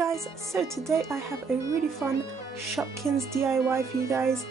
guys, so today I have a really fun Shopkins DIY for you guys.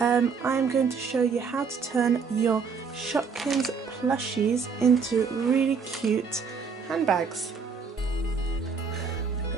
Um, I'm going to show you how to turn your Shopkins plushies into really cute handbags.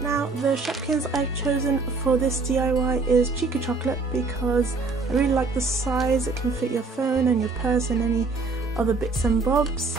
now the Shopkins I've chosen for this DIY is Cheeky Chocolate because I really like the size, it can fit your phone and your purse and any other bits and bobs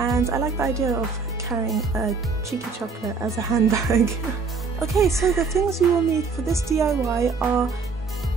and I like the idea of carrying a cheeky chocolate as a handbag. okay, so the things you will need for this DIY are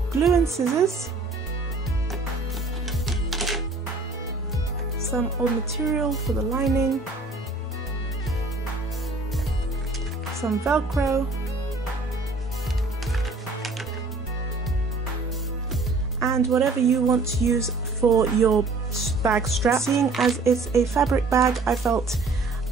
glue and scissors, some old material for the lining, some velcro, and whatever you want to use for your bag strap. Seeing as it's a fabric bag, I felt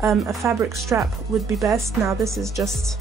um, a fabric strap would be best. Now this is just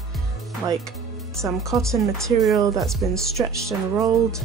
like some cotton material that's been stretched and rolled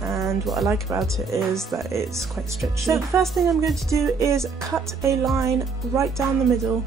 and what I like about it is that it's quite stretchy. So the first thing I'm going to do is cut a line right down the middle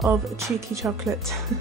of cheeky chocolate.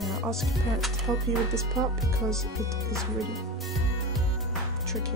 now ask your parents to help you with this part because it is really tricky.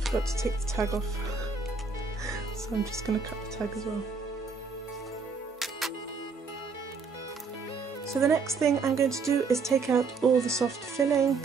Forgot to take the tag off, so I'm just going to cut the tag as well. So the next thing I'm going to do is take out all the soft filling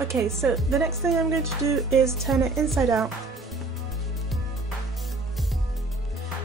Okay, so the next thing I'm going to do is turn it inside out.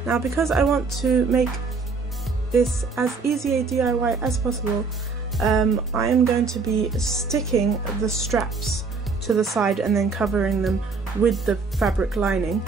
Now because I want to make this as easy a DIY as possible, um, I am going to be sticking the straps to the side and then covering them with the fabric lining.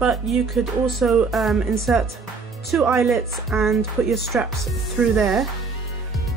But you could also um, insert two eyelets and put your straps through there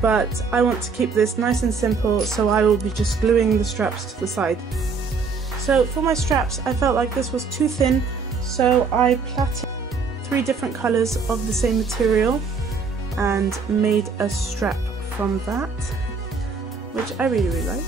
but I want to keep this nice and simple so I will be just gluing the straps to the side. So for my straps I felt like this was too thin so I plaited three different colours of the same material and made a strap from that which I really really like.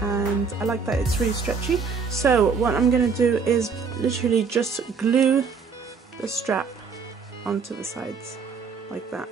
And I like that it's really stretchy. So what I'm going to do is literally just glue the strap onto the sides like that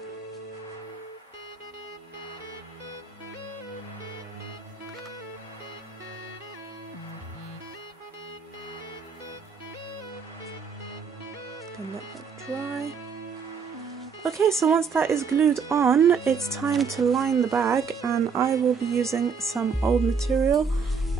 Okay, so once that is glued on, it's time to line the bag and I will be using some old material.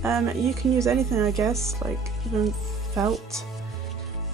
Um, you can use anything I guess, like even felt,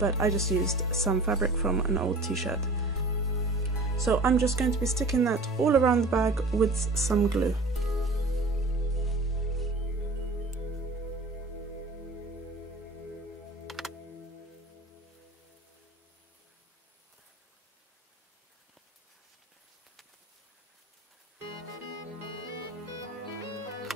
but I just used some fabric from an old t-shirt. So I'm just going to be sticking that all around the bag with some glue.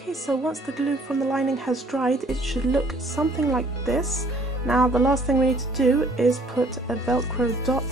Okay, so once the glue from the lining has dried, it should look something like this. Now the last thing we need to do is put a velcro dot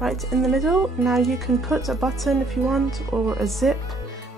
right in the middle. Now you can put a button if you want or a zip,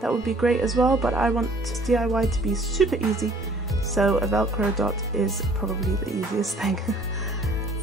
that would be great as well, but I want DIY to be super easy, so a velcro dot is probably the easiest thing.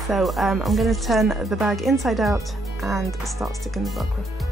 so um, I'm going to turn the bag inside out and start sticking the velcro.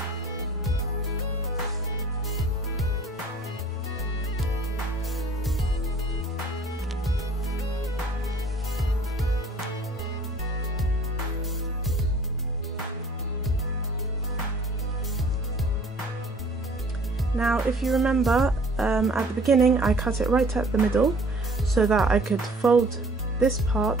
Now if you remember um, at the beginning I cut it right at the middle so that I could fold this part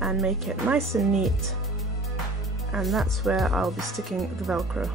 and make it nice and neat and that's where I'll be sticking the velcro.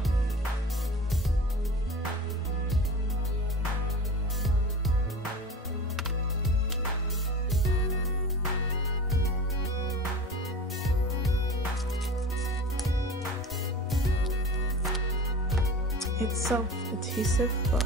It's self-adhesive but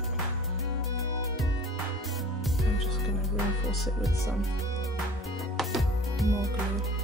I'm just going to reinforce it with some more glue.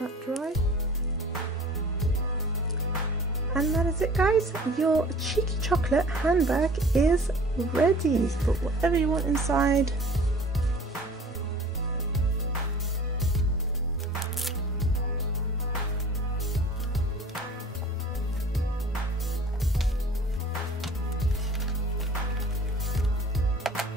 That dry. And that is it guys, your cheeky chocolate handbag is ready. Put whatever you want inside.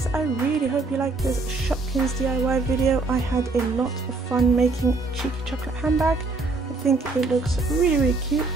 Guys, I really hope you liked this Shopkins DIY video. I had a lot of fun making a cheeky chocolate handbag. I think it looks really really cute.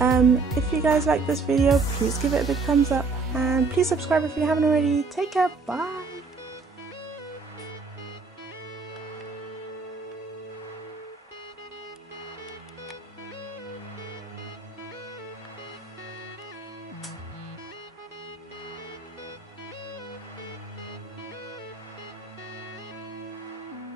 Um, if you guys like this video, please give it a big thumbs up and please subscribe if you haven't already. Take care, bye!